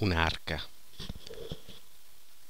Un'arca.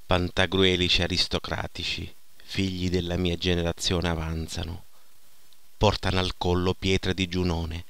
Pantagruelici aristocratici, figli della mia generazione avanzano, portano al collo pietre di Giunone,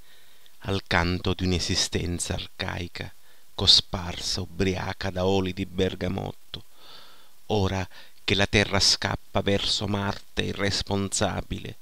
al canto di un'esistenza arcaica, cosparsa, ubriaca da oli di bergamotto. Ora che la terra scappa verso Marte irresponsabile,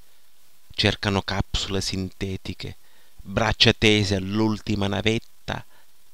cercano capsule sintetiche, braccia tese all'ultima navetta,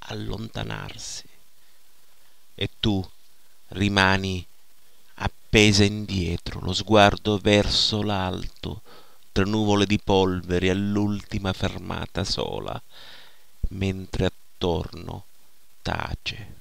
allontanarsi e tu rimani appesa indietro, lo sguardo verso l'alto, tra nuvole di polveri all'ultima fermata sola, mentre attorno tace.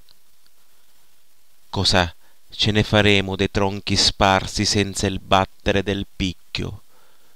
Cosa ce ne faremo dei tronchi sparsi senza il battere del picchio,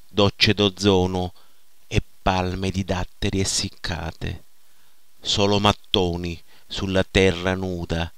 docce d'ozono e palme di datteri essiccate, solo mattoni sulla terra nuda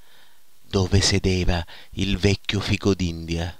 dove sedeva il vecchio fico d'India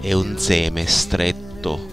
e un seme stretto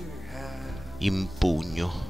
in pugno.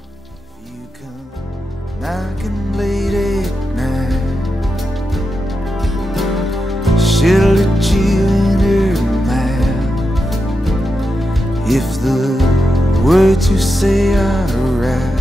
If the words you say are right.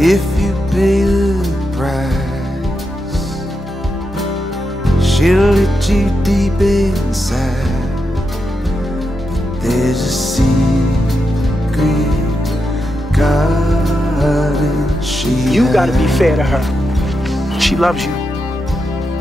If you pay You deep inside But there's a secret garden she You gotta be fair to her. She loves you.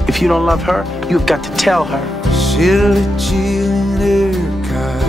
If you don't love her, you've got to tell her. She'll hit you in her car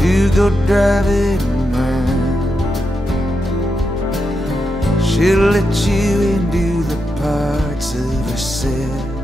To go driving She'll let you into the parts of herself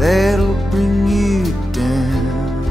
that'll bring you down.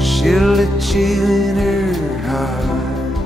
She'll let you in her heart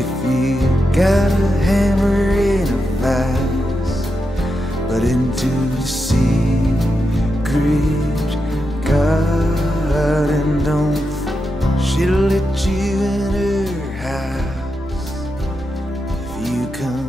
if you got a hammer in a vise, but into the secret garden don't. She'll let you come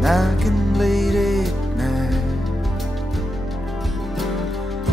knocking late at night.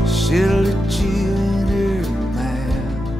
She'll let you in her mouth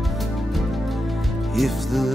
if the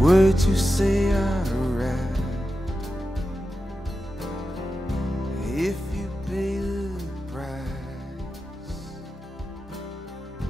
words you say are right. If you pay the price,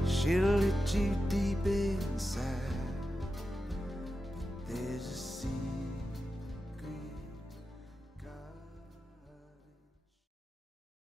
she'll let you deep inside. There's